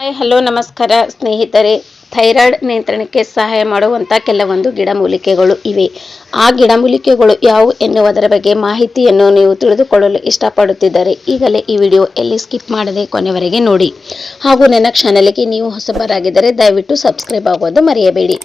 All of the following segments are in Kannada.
ಹಾಯ್, ಹಲೋ, ನಮಸ್ಕಾರ ಸ್ನೇಹಿತರೆ. ಥೈರಾಯ್ಡ್ ನಿಯಂತ್ರಣಕ್ಕೆ ಸಹಾಯ ಮಾಡುವಂಥ ಕೆಲವೊಂದು ಗಿಡಮೂಲಿಕೆಗಳು ಇವೆ. ಆ ಗಿಡಮೂಲಿಕೆಗಳು ಯಾವುವು ಎನ್ನುವುದರ ಬಗ್ಗೆ ಮಾಹಿತಿಯನ್ನು ನೀವು ತಿಳಿದುಕೊಳ್ಳಲು ಇಷ್ಟಪಡುತ್ತಿದ್ದರೆ ಈಗಲೇ ಈ ವಿಡಿಯೋ ಎಲ್ಲಿ ಸ್ಕಿಪ್ ಮಾಡದೆ ಕೊನೆವರೆಗೆ ನೋಡಿ. ಹಾಗೂ ನನ್ನ ಚಾನಲ್ಗೆ ನೀವು ಹೊಸಬರಾಗಿದ್ದರೆ ದಯವಿಟ್ಟು ಸಬ್ಸ್ಕ್ರೈಬ್ ಆಗೋದು ಮರೆಯಬೇಡಿ.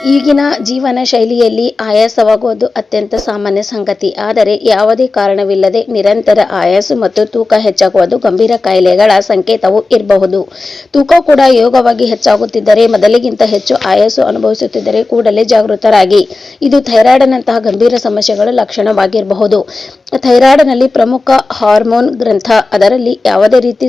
ಈಗಿನ ಜೀವನ ಶೈಲಿಯಲ್ಲಿ ಆಯಾಸವಾಗುವುದು ಅತ್ಯಂತ ಸಾಮಾನ್ಯ ಸಂಗತಿ. ಆದರೆ ಯಾವುದೇ ಕಾರಣವಿಲ್ಲದೆ ನಿರಂತರ ಆಯಾಸ ಮತ್ತು ತೂಕ ಹೆಚ್ಚಾಗುವುದು ಗಂಭೀರ ಕಾಯಿಲೆಗಳ ಸಂಕೇತವೂ ಇರಬಹುದು. ತೂಕ ಕೂಡ ಯೋಗವಾಗಿ ಹೆಚ್ಚಾಗುತ್ತಿದ್ದರೆ ಮೊದಲಿಗಿಂತ ಹೆಚ್ಚು ಆಯಾಸ ಅನುಭವಿಸುತ್ತಿದ್ದರೆ ಕೂಡಲೇ ಜಾಗೃತರಾಗಿ. ಇದು ಥೈರಾಯ್ಡ್ನಂತಹ ಗಂಭೀರ ಸಮಸ್ಯೆಗಳ ಲಕ್ಷಣವಾಗಿರಬಹುದು. ಥೈರಾಯ್ಡ್ನಲ್ಲಿ ಪ್ರಮುಖ ಹಾರ್ಮೋನ್ ಗ್ರಂಥ. ಅದರಲ್ಲಿ ಯಾವುದೇ ರೀತಿ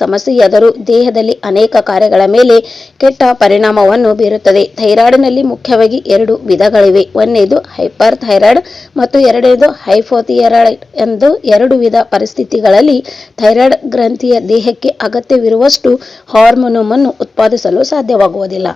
ಸಮಸ್ಯೆಯಾದರೂ ದೇಹದಲ್ಲಿ ಅನೇಕ ಕಾರ್ಯಗಳ ಮೇಲೆ ಕೆಟ್ಟ ಪರಿಣಾಮವನ್ನು ಬೀರುತ್ತದೆ. ಥೈರಾಯ್ಡ್ನಲ್ಲಿ ಮುಖ್ಯವಾಗಿ ಎರಡು ವಿಧಗಳಿವೆ. ಒಂದನೇದು ಹೈಪರ್ ಥೈರಾಯ್ಡ್ ಮತ್ತು ಎರಡನೇದು ಹೈಪೋಥಿಯರಾಯ್ಡ್ ಎಂದು ಎರಡು ವಿಧ ಪರಿಸ್ಥಿತಿಗಳಲ್ಲಿ ಥೈರಾಯ್ಡ್ ಗ್ರಂಥಿಯ ದೇಹಕ್ಕೆ ಅಗತ್ಯವಿರುವಷ್ಟು ಹಾರ್ಮೋನಮನ್ನು ಉತ್ಪಾದಿಸಲು ಸಾಧ್ಯವಾಗುವುದಿಲ್ಲ.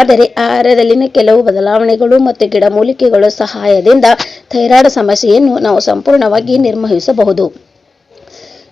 ಆದರೆ ಆಹಾರದಲ್ಲಿನ ಕೆಲವು ಬದಲಾವಣೆಗಳು ಮತ್ತು ಗಿಡಮೂಲಿಕೆಗಳ ಸಹಾಯದಿಂದ ಥೈರಾಯ್ಡ್ ಸಮಸ್ಯೆಯನ್ನು ನಾವು ಸಂಪೂರ್ಣವಾಗಿ ನಿರ್ವಹಿಸಬಹುದು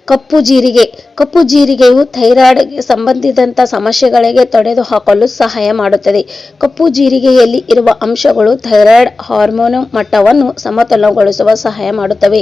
ಕಪ್ಪು ಜೀರಿಗೆ ಕಪ್ಪು ಜೀರಿಗೆಯು ಥೈರಾಯ್ಡ್ಗೆ ಸಂಬಂಧಿಸಿದಂಥ ಸಮಸ್ಯೆಗಳಿಗೆ ತೊಡೆದುಹಾಕಲು ಸಹಾಯ ಮಾಡುತ್ತದೆ. ಕಪ್ಪು ಜೀರಿಗೆಯಲ್ಲಿ ಇರುವ ಅಂಶಗಳು ಥೈರಾಯ್ಡ್ ಹಾರ್ಮೋನ್ ಮಟ್ಟವನ್ನು ಸಮತೋಲನಗೊಳಿಸುವ ಸಹಾಯ ಮಾಡುತ್ತವೆ.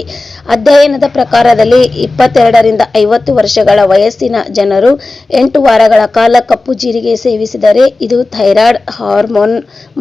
ಅಧ್ಯಯನದ ಪ್ರಕಾರದಲ್ಲಿ ಇಪ್ಪತ್ತೆರಡರಿಂದ ಐವತ್ತು ವರ್ಷಗಳ ವಯಸ್ಸಿನ ಜನರು ಎಂಟು ವಾರಗಳ ಕಾಲ ಕಪ್ಪು ಜೀರಿಗೆ ಸೇವಿಸಿದರೆ ಇದು ಥೈರಾಯ್ಡ್ ಹಾರ್ಮೋನ್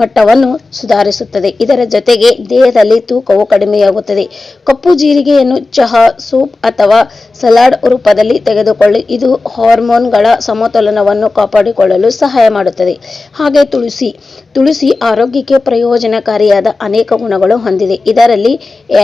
ಮಟ್ಟವನ್ನು ಸುಧಾರಿಸುತ್ತದೆ. ಇದರ ಜೊತೆಗೆ ದೇಹದಲ್ಲಿ ತೂಕವು ಕಡಿಮೆಯಾಗುತ್ತದೆ. ಕಪ್ಪು ಜೀರಿಗೆಯನ್ನು ಚಹಾ ಸೂಪ್ ಅಥವಾ ಸಲಾಡ್ ರೂಪದಲ್ಲಿ ತೆಗೆದುಕೊಳ್ಳಿ. ಇದು ಹಾರ್ಮೋನ್ಗಳ ಸಮತೋಲನವನ್ನು ಕಾಪಾಡಿಕೊಳ್ಳಲು ಸಹಾಯ ಮಾಡುತ್ತದೆ. ಹಾಗೆ ತುಳಸಿ. ತುಳಸಿ ಆರೋಗ್ಯಕ್ಕೆ ಪ್ರಯೋಜನಕಾರಿಯಾದ ಅನೇಕ ಗುಣಗಳು ಹೊಂದಿದೆ. ಇದರಲ್ಲಿ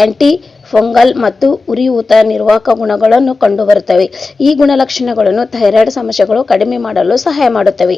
ಆಂಟಿ ಫಂಗಲ್ ಮತ್ತು ಉರಿಯೂತ ನಿರ್ವಾಹಕ ಗುಣಗಳನ್ನು ಕಂಡುಬರುತ್ತವೆ. ಈ ಗುಣಲಕ್ಷಣಗಳನ್ನು ಥೈರಾಯ್ಡ್ ಸಮಸ್ಯೆಗಳು ಕಡಿಮೆ ಮಾಡಲು ಸಹಾಯ ಮಾಡುತ್ತವೆ.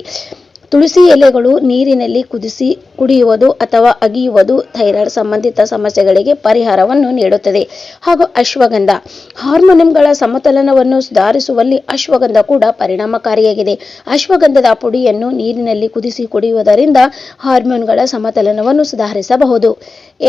ತುಳಸಿ ಎಲೆಗಳು ನೀರಿನಲ್ಲಿ ಕುದಿಸಿ, ಕುಡಿಯುವುದು ಅಥವಾ ಅಗಿಯುವುದು ಥೈರಾಯ್ಡ್ ಸಂಬಂಧಿತ ಸಮಸ್ಯೆಗಳಿಗೆ ಪರಿಹಾರವನ್ನು ನೀಡುತ್ತದೆ. ಹಾಗೂ ಅಶ್ವಗಂಧ. ಹಾರ್ಮೋನಿಯಂಗಳ ಸಮತೋಲನವನ್ನು ಸುಧಾರಿಸುವಲ್ಲಿ ಅಶ್ವಗಂಧ ಕೂಡ ಪರಿಣಾಮಕಾರಿಯಾಗಿದೆ. ಅಶ್ವಗಂಧದ ಪುಡಿಯನ್ನು ನೀರಿನಲ್ಲಿ ಕುದಿಸಿ, ಕುಡಿಯುವುದರಿಂದ ಹಾರ್ಮೋನ್ಗಳ ಸಮತಲನವನ್ನು ಸುಧಾರಿಸಬಹುದು.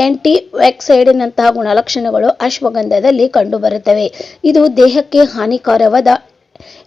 ಆಂಟಿ ವ್ಯಾಕ್ಸೈಡ್ನಂತಹ ಗುಣಲಕ್ಷಣಗಳು ಅಶ್ವಗಂಧದಲ್ಲಿ ಕಂಡುಬರುತ್ತವೆ. ಇದು ದೇಹಕ್ಕೆ ಹಾನಿಕಾರವಾದ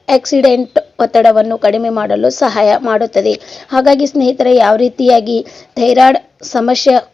ಆಕ್ಸಿಡೆಂಟ್ ಒತ್ತಡವನ್ನು ಕಡಿಮೆ ಮಾಡಲು ಸಹಾಯ ಮಾಡುತ್ತದೆ. ಹಾಗಾಗಿ ಸ್ನೇಹಿತರೆ ಯಾವ ರೀತಿಯಾಗಿ ಥೈರಾಯ್ಡ್ ಸಮಸ್ಯೆ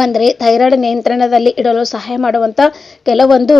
ಬಂದರೆ ಥೈರಾಯ್ಡ್ ನಿಯಂತ್ರಣದಲ್ಲಿ ಇಡಲು ಸಹಾಯ ಮಾಡುವಂಥ ಕೆಲವೊಂದು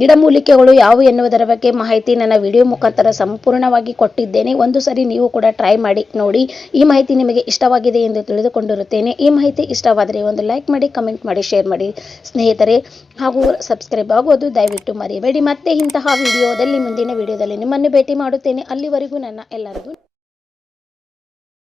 ಗಿಡಮೂಲಿಕೆಗಳು ಯಾವುವು ಎನ್ನುವುದರ ಬಗ್ಗೆ ಮಾಹಿತಿ ನನ್ನ ವಿಡಿಯೋ ಮುಖಾಂತರ ಸಂಪೂರ್ಣವಾಗಿ ಕೊಟ್ಟಿದ್ದೇನೆ. ಒಂದು ಸರಿ ನೀವು ಕೂಡ ಟ್ರೈ ಮಾಡಿ ನೋಡಿ. ಈ ಮಾಹಿತಿ ನಿಮಗೆ ಇಷ್ಟವಾಗಿದೆ ಎಂದು ತಿಳಿದುಕೊಂಡಿರುತ್ತೇನೆ. ಈ ಮಾಹಿತಿ ಇಷ್ಟವಾದರೆ ಒಂದು ಲೈಕ್ ಮಾಡಿ ಕಮೆಂಟ್ ಮಾಡಿ ಶೇರ್ ಮಾಡಿ ಸ್ನೇಹಿತರೆ. ಹಾಗೂ ಸಬ್ಸ್ಕ್ರೈಬ್ ಆಗೋದು ದಯವಿಟ್ಟು ಮರೆಯಬೇಡಿ ಮತ್ತೆ ಇಂತಹ ವಿಡಿಯೋದಲ್ಲಿ ಮುಂದಿನ ವಿಡಿಯೋದಲ್ಲಿ ನಿಮ್ಮನ್ನು ಭೇಟಿ ಮಾಡುತ್ತೇನೆ. ಅಲ್ಲಿವರೆಗೂ ನನ್ನ ಎಲ್ಲರಿಗೂ